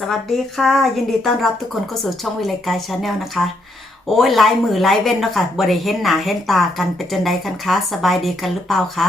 สวัสดีค่ะ ยินดีต้อนรับทุกคนเข้าสู่ช่องวิไลกายชาแนลนะคะ โอ้ยไลฟ์มือไลฟ์เว้นเนาะค่ะบ่ได้เห็นหน้าเห็นตากันเป็นจังใดกันคะสบายดีกันหรือเปล่าคะ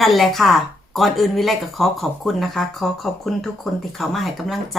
นั่นแหละค่ะ ก่อนอื่นวิไลก็ขอขอบคุณนะคะ ขอขอบคุณทุกคนที่เขามาให้กำลังใจ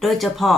โดยเฉพาะ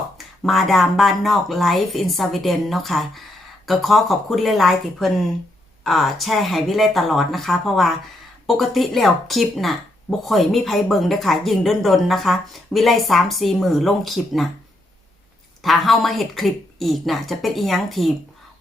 มาดามบ้านนอกไลฟ์อินสวีเดนเนาะค่ะ ก็ขอขอบคุณหลายๆที่เพิ่นอ่าแชร์ให้วิไลตลอดนะคะ เพราะว่าปกติแล้วคลิปน่ะ บุค่อยมีไผเบิงเด้ค่ะ ยิงเดนๆนะคะ วิไลสามสี่มือลงคลิปน่ะถ้าเฮามาเฮ็ดคลิปอีกน่ะจะเป็นอีหยังที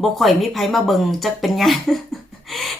บุค่อยมีไผมาเบิงจะเป็นยัง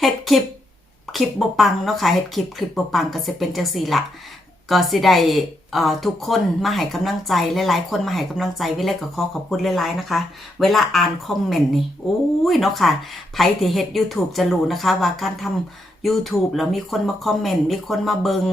เฮ็ดคลิปคลิปบ่ปังเนาะค่ะเฮ็ดคลิปคลิปบ่ปังก็จะเป็นจังสี่ละ ก็สิได้ทุกคนมาให้กำลังใจหลายๆ คนมาให้กำลังใจวิไลก็ขอขอบคุณหลายๆนะคะ เวลาอ่านคอมเมนต์นี่โอ้ยเนาะค่ะไผที่เฮ็ด YouTube จะรู้นะคะ ว่าการทำ YouTube แล้วมีคนมาคอมเมนต์มีคนมาเบิง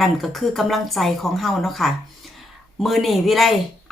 นั่นก็คือกำลังใจของเฮาเนาะค่ะมือนี่วิไล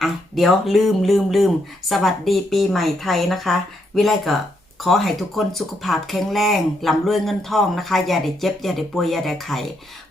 อะเดี๋ยวลืมลืมลืมสวัสดีปีใหม่ไทยนะคะ วิไลก็ขอให้ทุกคนสุขภาพแข็งแรงลำรวยเงินทองนะคะ อย่าได้เจ็บ อย่าได้ป่วย อย่าได้ไข้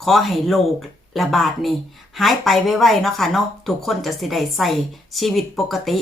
ขอให้โรค ระบาดนี่หายไปไวๆเนาะค่ะเนาะทุกคนจะสิได้ใส่ชีวิตปกติ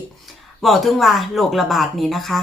บอกถึงว่าโรคระบาดนี่นะคะ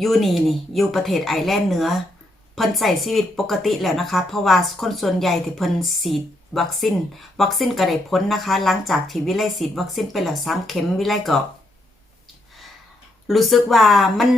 อยู่นี่นี่อยู่ประเทศไอร์แลนด์เหนือเพิ่นใส่ชีวิตปกติแล้วนะคะ เพราะว่าคนส่วนใหญ่ที่เพิ่นฉีดวัคซีนวัคซีนก็ได้ผลนะคะ หลังจากที่วิไลฉีดวัคซีนไปแล้วสามเข็มวิไลก็รู้สึกว่ามัน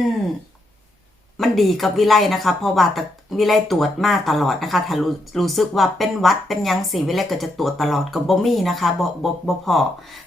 มันดีกับวิไลนะคะ เพราะว่าแต่ วิไลตรวจมาตลอดนะคะ ถ้ารู้รู้สึกว่าเป็นวัดเป็นยังสิวิไลก็จะตรวจตลอดกับบ่มีนะคะบ่บ่บ่พอ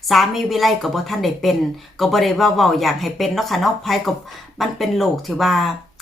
สามีวิไลก็บ่ทันได้เป็นก็บ่ได้ว่าเว้าอยากให้เป็นเนาะค่ะเนาะภัยก็มันเป็นโรคที่ว่า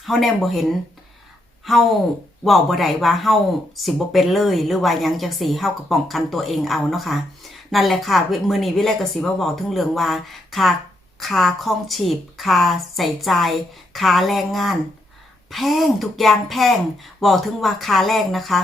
เฮาแนมบ่เห็นเฮาเว้าบ่ได้ว่าเฮาสิบ่เป็นเลย หรือว่ายังจังซี่เฮาก็ป้องกันตัวเองเอาเนาะค่ะนั่นแหละค่ะเมื้อนี้วิไลก็สิมาเว้าถึงเรื่องว่าค่าค่าครองชีพค่าใส่ใจค่าแรงงาน แพงทุกอย่างแพงเว้าถึงว่าค่าแรงนะคะ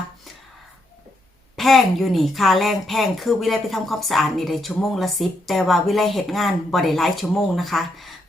แพงอยู่นี่ค่าแรงแพงคือวิไลไปทำความสะอาดนี่ได้ชั่วโมงละสิบแต่ว่าวิไลเฮ็ดงานบ่ได้หลายชั่วโมงนะคะ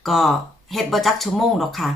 ก็เฮ็ดบ่จักชั่วโมงดอกค่ะ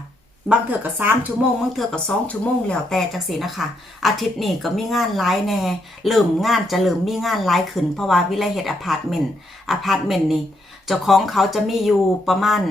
บางเทื่อก็สามชั่วโมงบางเทื่อก็สองชั่วโมงแล้วแต่จังซี่นะคะ อาทิตย์นี้ก็มีงานหลายแน่เริ่มงานจะเริ่มมีงานหลายขึ้นเพราะว่าวิไลเฮ็ดอพาร์ตเมนต์อพาร์ตเมนต์นี่เจ้าของเขาจะมีอยู่ประมาณ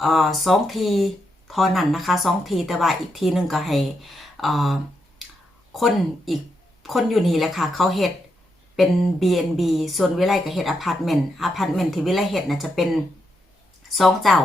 เอ่อสองที ทอนั้นนะคะสองทีแต่ว่าอีกทีหนึ่งก็ให้คนอีกคนอยู่นี่แหละค่ะ เขาเฮ็ดเป็น B&B ส่วนวิไลก็เฮ็ดอพาร์ตเมนต์อพาร์ตเมนต์ที่วิไลเฮ็ดน่ะจะเป็นสองเจ้า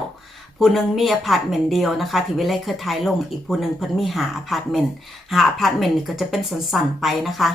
ผู้หนึ่งมีอพาร์ตเมนต์เดียวนะคะที่วิไลเคยทายลง อีกผู้หนึ่งเพิ่นมีหาอพาร์ตเมนต์หาอพาร์ตเมนต์นี่ก็จะเป็นสันๆไปนะคะ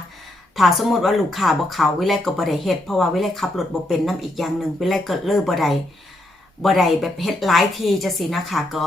ถ้าสมมติว่าลูกค้าบ่เขาวิไลก็บ่ได้เฮ็ดเพราะว่าวิไลขับรถบ่เป็นนํอีกอย่างหนึ่งวิไลก็เลยบ่ได้บ่ได้แบบเฮ็ดหลายทีจังซี่นะคะก็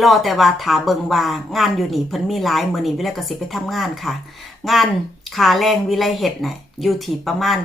รอแต่ว่าถาเบิงว่างานอยู่นี่เพิ่นมีหลายเมื้อนี้วิไลก็สิไปทำงานค่ะ งานคาแรงวิไลเฮ็ดน่ะอยู่ที่ประมาณ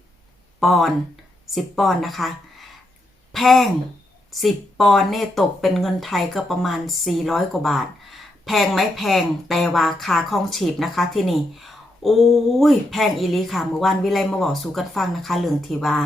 10 ปอนด์10 ปอนด์นะคะ แพง 10 ปอนด์เนี่ยตกเป็นเงินไทยก็ประมาณ 400 กว่าบาท แพงไหมแพงแต่ว่าค่าคองชีพนะคะ ที่นี่โอ้ยแพงอีลีค่ะเมื่อวานวิไลมาบอกสู่กันฟังนะคะเรื่องที่ว่า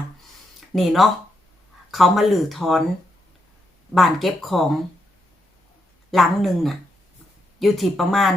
นี่เนาะเขามาหลือถอนบานเก็บของ หลังหนึ่งน่ะ อยู่ที่ประมาณ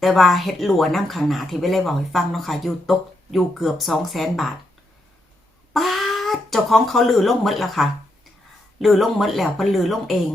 แต่ว่าเฮ็ดหลัวน้ำขังหนาที่ไม่ได้บอกให้ฟังเนาะค่ะอยู่ตกอยู่เกือบสองแสนบาทป้าเจ้าของเขาลือลงมดแล้วค่ะลือลงมดแล้วพิ่นลือลงเอง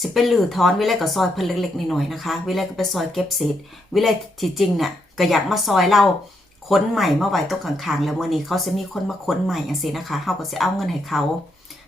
สิเป็นลือทอนวิไลก็ซอยเพิ่นเล็กๆน้อยๆนะคะ วิไลก็ไปซอยเก็บเศษวิไลที่จริงเนี่ยก็อยากมาซอยเราค้นใหม่เมาไว้ตรงข้างๆแล้วเมื่อนี้เขาจะมีคนมาค้นใหม่อย่างสินะคะเขาก็จะเอาเงินให้เขา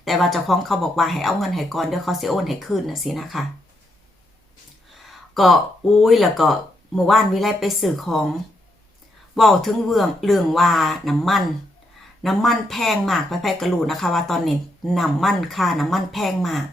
แต่ว่าเจ้าของเขาบอกว่าให้เอาเงินให้ก่อนเดี๋ยวเขาสิโอนให้คืนน่ะสินะคะ ก็อุ้ยแล้วก็เมื่อวานวิไลไปซื้อของว้าถึงเรื่องเรื่องว่าน้ำมัน น้ำมันแพงมากไปไปกระลูนะคะ ว่าตอนนี้น้ำมันค่าน้ำมันแพงมาก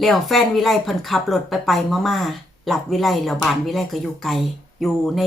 แล้วแฟนวิไลเพิ่นขับรถไปไปมามาหลับวิไลแล้วบ้านวิไลก็อยู่ไกลอยู่ใน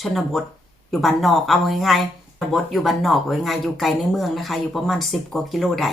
ชนบทอยู่บ้านนอกเอาง่ายๆชนบทอยู่บ้านนอกไว้ง่ายอยู่ไกลในเมืองนะคะ อยู่ประมาณ10กว่ากิโลได้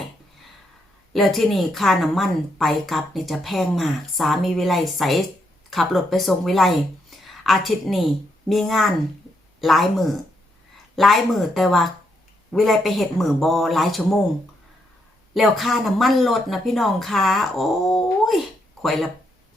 แล้วที่นี่ค่าน้ำมันไปกลับนี่จะแพงมาก สามีวิไลใส่ ขับรถไปส่งวิไลอาทิตย์นี้มีงานหลายมือหลายมือแต่ว่าวิไลไปเฮ็ดมือบอหลายชั่วโมง แล้วค่าน้ำมันลดนะพี่น้องคะโอ้ยข่อยละ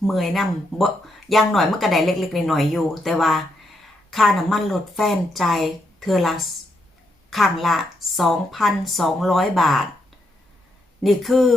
เมื่อยนำบ่ย่างหน่อยมันก็ไดเล็กๆน้อยๆอยู่ แต่ว่าค่าน้ำมันลดแฟนใจเทือละครั้งละ 2,200 บาท นี่คือ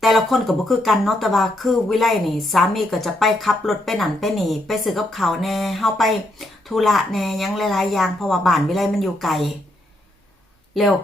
แต่ละคนก็บ่คือกันเนาะแต่ว่าคือวิไลนี่สามีก็จะไปขับรถไปนั่นไปนี่ ไปซื้อกับเขาแน่เฮาไปธุระแน่ยังหลายๆอย่างเพราะว่าบ้านวิไลมันอยู่ไกลแล้ว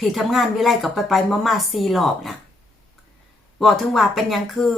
ที่ทำงานวิไลก็ไปไปมามา4รอบน่ะบอกถึงว่าเป็นยังคือ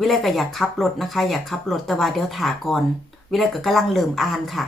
วิไลก็อยากขับรถนะคะ อยากขับรถแต่ว่าเดี๋ยวถาก่อน วิไลก็กำลังเริ่มอ่านค่ะ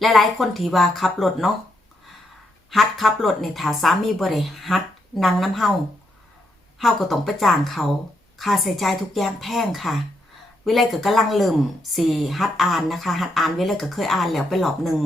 หลายๆคนที่ว่าขับรถเนาะฮัดขับรถเนี่ยถ้าสามีบ่ได้ฮัดนั่งน้ำเฮา เฮาก็ต้องไปจางเขาค่าใช้จ่ายทุกอย่างแพงค่ะ วิไลก็กำลังเริ่มสี่ฮัดอ่านนะคะฮัดอ่านวิไลก็เคยอ่านแล้วไปรอบหนึ่ง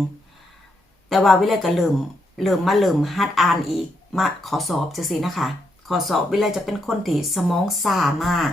แต่ว่าวิไลก็เริ่มเริ่มมาเริ่มฮัดอ่านอีกมาขอสอบจังซี่นะคะ ขอสอบวิไลจะเป็นคนที่สมองซ่ามาก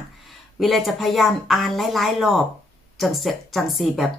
วิไลจะพยายามอ่านหลายๆรอบจังเสจังสีแบบ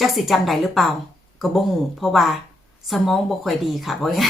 จักสิจำได้หรือเปล่า ก็บ่ฮู้เพราะว่าสมองบ่ค่อยดีค่ะบ่ไง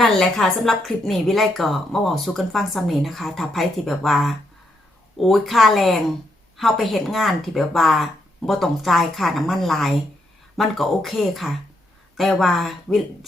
นั่นแหละค่ะสำหรับคลิปนี้วิไลก็มาบอกสู่กันฟังซ้ำนี้นะคะถ้าไผที่แบบว่า โอ้ยค่าแรงเฮาไปเฮ็ดงานที่แบบว่าบ่ต้องจ่ายค่าน้ำมันหลาย มันก็โอเคค่ะ แต่ว่า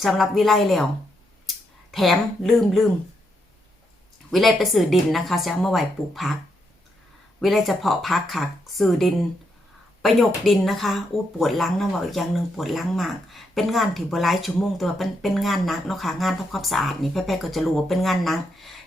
สำหรับวิไลแล้ว แถมลืมลืมวิไลไปซื้อดินนะคะจะเอามาไว้ปลูกผัก วิไลจะเพาะพักค่ะซื้อดิน ไปยกดินนะคะโอ้ปวดหลังนะว่าอีกอย่างหนึ่งปวดหลังมาก เป็นงานที่บหลายชั่วโมงแต่ว่าเป็นเป็นงานนักเนาะค่ะงานทำความสะอาดนี่แพ่ๆก็จะรู้ว่าเป็นงานนัก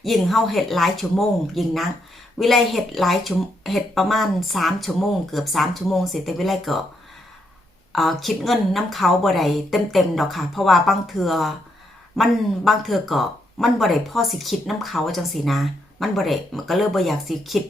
ยิ่งเฮาเฮ็ดหลายชั่วโมง ยิ่งนักวิไลเฮ็ดหลายชั่วเฮ็ดประมาณ3ชั่วโมง เกือบ3ชั่วโมงสิแต่วิไลก็เอ่อคิดเงินน้ำเขาบ่ได้เต็มๆดอกค่ะ เพราะว่าบางเทื่อมันบางเทื่อก็มันบ่ได้พอสิคิดน้ำเขาจังซี่นะ มันบ่ได้มันก็เลยบ่อยากสิคิด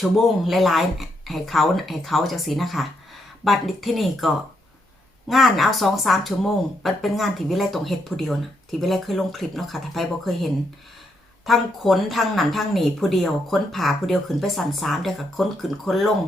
ชั่วโมงหลายๆ ให้เขาให้เขาจังสีนะคะบัตรที่นี่ก็ งานเอาสองสามชั่วโมง มันเป็นงานที่วิไลต้องเฮ็ดผู้เดียวนะที่วิไลเคยลงคลิปเนาะค่ะถ้าใครบ่เคยเห็น ทั้งขนทั้งหนันทั้งหนีผู้เดียวค้นผ่าผู้เดียวขึ้นไปสั่นสามเดียวกับค้นขึ้นค้นลง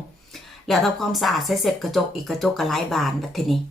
แล้วทำความสะอาดเสร็จกระจกอีกกระจกกระไลบานแบบทีนี้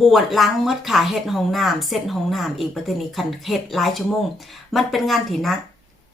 บวชล้างมดขาเฮ็ดห้องน้ำเสร็จห้องน้ำอีกประเทศนี้คันเฮ็ดหลายชั่วโมง มันเป็นงานที่หนัก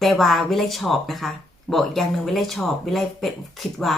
แต่ว่าวิไลชอบนะคะ บอกอีกอย่างหนึ่งวิไลชอบวิไลเป็นคิดว่า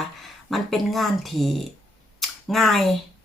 มันเป็นงานที่ง่าย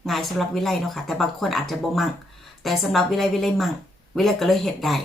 ง่ายสำหรับวิไลเนาะค่ะแต่บางคนอาจจะบ่มักแต่สำหรับวิไลวิไลมักวิไลก็เลยเฮ็ดได้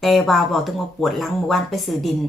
แต่ว่าบอกถึงว่าปวดหลังเมื่อวานไปซื้อดิน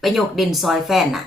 ไปยกดินซอยแฟนน่ะ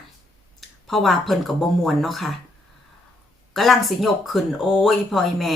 เพราะว่าเพิ่นก็บ่มวนเนาะค่ะกำลังสิยกขึ้น โอ้ยพ่ออีแม่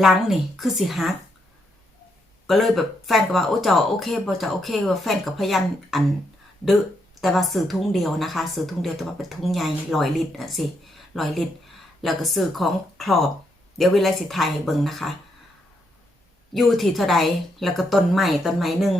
หลังนี่คือสิหักก็เลยแบบแฟนก็ว่าโอ้เจ้าโอเคบ่เจ้าโอเคว่าแฟนก็พยายามอัน ดึแต่ว่าซื้อทุ่งเดียวนะคะซื้อทุ่งเดียวแต่ว่าเป็นทุ่งใหญ่ร้อยลิตรอะสิร้อยลิตรแล้วก็ซื้อของครอบ เดี๋ยวเวลาสิไทยเบิ่งนะคะ อยู่ที่เท่าใดแล้วก็ต้นใหม่ต้นไม้หนึ่ง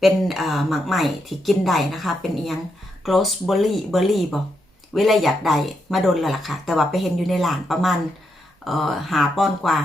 เป็นเอ่อหมากใหม่ที่กินได้นะคะ เป็นเอียง close berry berry บ่เวลาอยากได้มาโดนแล้วล่ะค่ะ แต่ว่าไปเห็นอยู่ในร้านประมาณเอ่อหาป้อนกว่า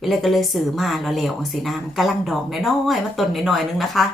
วิไลก็เลยซื้อมาแล้วแล้วสินะมันกำลังดอกน้อยๆมาต้นน้อยๆนึงนะคะ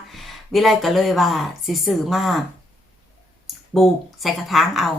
วิไลก็เลยว่าสิสื่อมาปลูกใส่กระถางเอา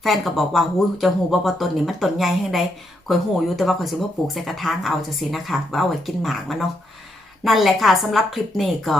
แฟนก็บอกว่าหูจะหูบ่บ่ต้นนี่มันต้นใหญ่แห่งใดข่อยหูอยู่แต่ว่าข่อยสิบ่ปลูกใส่กระถางเอาจังซี่นะคะว่าเอาไว้กินหมากมันเนาะนั่นแหละค่ะสำหรับคลิปนี้ก็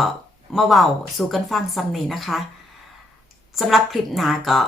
มาเว้าสู่กันฟังซ้ำนี้นะคะสำหรับคลิปหน้าก็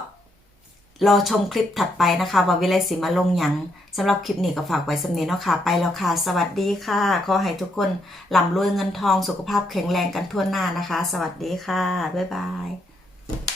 รอชมคลิปถัดไปนะคะว่าวิไลสิมาลงหยังสำหรับคลิปนี้ก็ฝากไว้สำนี้เนาะค่ะ ไปแล้วค่ะ สวัสดีค่ะ ขอให้ทุกคนร่ำรวยเงินทองสุขภาพแข็งแรงกันทั่วหน้านะคะ สวัสดีค่ะ บ๊ายบาย